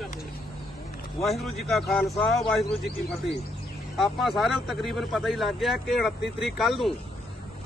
ਵਾਹਿਗੁਰੂ ਜੀ ਕਾ ਖਾਲਸਾ, ਵਾਹਿਗੁਰੂ ਜੀ ਕੀ ਫਤਿਹ। ਆਪਾਂ ਸਾਰਿਆਂ ਨੂੰ ਤਕਰੀਬਨ ਪਤਾ ਹੀ ਲੱਗ ਗਿਆ ਕਿ 29 ਤਰੀਕ ਕੱਲ ਨੂੰ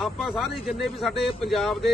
ਆਪਾਂ ਸਾਰੇ ਜਿੰਨੇ ਵੀ ਸਾਡੇ ਪੰਜਾਬ ਦੇ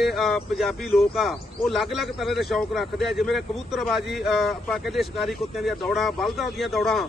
ਪੰਜਾਬੀ ਲੋਕ ਆ, ਉਹ ਅਲੱਗ-ਅਲੱਗ ਤਰ੍ਹਾਂ ਦੇ ਸ਼ੌਕ ਰੱਖਦੇ ਆ, ਜਿਵੇਂ ਕਬੂਤਰਬਾਜੀ ਆਪਾਂ ਕਹਿੰਦੇ ਸ਼ਿਕਾਰੀ ਕੁੱਤਿਆਂ ਦੀਆਂ ਦੌੜਾਂ, ਬਲਦਾਂ ਦੀਆਂ ਦੌੜਾਂ।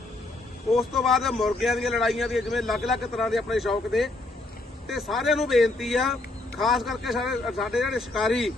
ਉਸ ਤੋਂ ਬਾਅਦ ਮੁਰਗਿਆਂ ਦੀਆਂ ਲੜਾਈਆਂ ਦੀਆਂ ਜਿਵੇਂ ਅਲੱਗ-ਅਲੱਗ ਤਰ੍ਹਾਂ ਦੇ ਆਪਣੇ ਸ਼ੌਕ ਦੇ ਤੇ ਸਾਰਿਆਂ ਨੂੰ ਬੇਨਤੀ ਆ, ਖਾਸ ਕਰਕੇ ਸਾਡੇ ਸਾਡੇ ਜਿਹੜੇ ਸ਼ਿਕਾਰੀ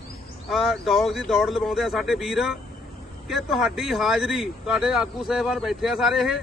ਡੌਗ ਦੀ ਦੌੜ ਲਵਾਉਂਦੇ ਆ, ਸਾਡੇ ਵੀਰ ਕਿ ਤੁਹਾਡੀ ਹਾਜ਼ਰੀ ਤੁਹਾਡੇ ਆਗੂ ਸਾਹਿਬਾਨ ਬੈਠੇ ਆ ਸਾਰੇ ਇਹ,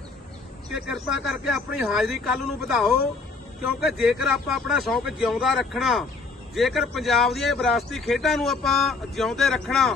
ਕਿ ਕਿਰਪਾ ਕਰਕੇ ਆਪਣੀ ਹਾਜ਼ਰੀ ਕੱਲ ਨੂੰ ਵਧਾਓ, ਕਿਉਂਕਿ ਜੇਕਰ ਆਪਾਂ ਆਪਣਾ ਸ਼ੌਕ ਜਿਉਂਦਾ ਰੱਖਣਾ, ਜੇਕਰ ਪੰਜਾਬ ਦੀਆਂ ਵਿਰਾਸਤੀ ਖੇਡਾਂ ਨੂੰ ਆਪਾਂ ਜਿਉਂਦੇ ਰੱਖਣਾ,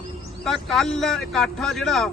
ਤਾਂ ਕੱਲ ਇਕੱਠਾ ਜਿਹੜਾ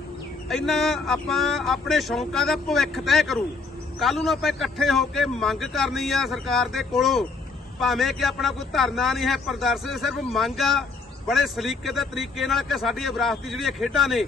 ਇਹਨਾਂ ਆਪਾਂ ਆਪਣੇ ਸ਼ੌਂਕਾਂ ਦਾ ਭਵਿੱਖ ਤੈਅ ਕਰੂ। ਕੱਲ ਨੂੰ ਆਪਾਂ ਇਕੱਠੇ ਹੋ ਕੇ ਮੰਗ ਕਰਨੀ ਆ ਸਰਕਾਰ ਦੇ ਕੋਲੋਂ, ਭਾਵੇਂ ਕਿ ਆਪਣਾ ਕੋਈ ਧਰਨਾ ਨਹੀਂ ਹੈ, ਪ੍ਰਦਰਸ਼ਨ ਸਿਰਫ ਮੰਗ ਆ, ਬੜੇ ਸਲੀਕੇ ਦੇ ਤਰੀਕੇ ਨਾਲ ਕਿ ਸਾਡੀ ਵਿਰਾਸਤੀ ਜਿਹੜੀਆਂ ਖੇਡਾਂ ਨੇ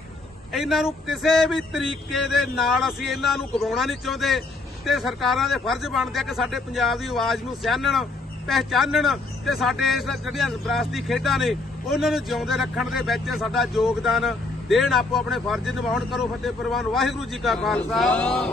ਇਹਨਾਂ ਨੂੰ ਕਿਸੇ ਵੀ ਤਰੀਕੇ ਦੇ ਨਾਲ ਅਸੀਂ ਇਹਨਾਂ ਨੂੰ ਗਵਾਉਣਾ ਨਹੀਂ ਚਾਹੁੰਦੇ ਤੇ ਸਰਕਾਰਾਂ ਦੇ ਫਰਜ਼ ਬਣਦੇ ਆ ਕਿ ਸਾਡੇ ਪੰਜਾਬ ਦੀ ਆਵਾਜ਼ ਨੂੰ ਸਿਆਣਨ, ਪਹਿਚਾਨਣ ਤੇ ਸਾਡੇ ਇਸ ਜਿਹੜੀਆਂ ਵਿਰਾਸਤੀ ਖੇਡਾਂ ਨੇ, ਉਹਨਾਂ ਨੂੰ ਜਿਉਂਦੇ ਰੱਖਣ ਦੇ ਵਿੱਚ ਸਾਡਾ ਯੋਗਦਾਨ ਦੇਣ ਆਪੋ ਆਪਣੇ ਫਰਜ਼ ਨਿਭਾਉਣ ਕਰੋ। ਫਤਿਹ ਪ੍ਰਵਾਨ ਵਾਹਿਗੁਰੂ ਜੀ ਕਾ ਖਾਲਸਾ,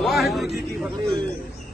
ਵਾਹਿਗੁਰੂ ਜੀ ਕੀ ਫਤਿਹ।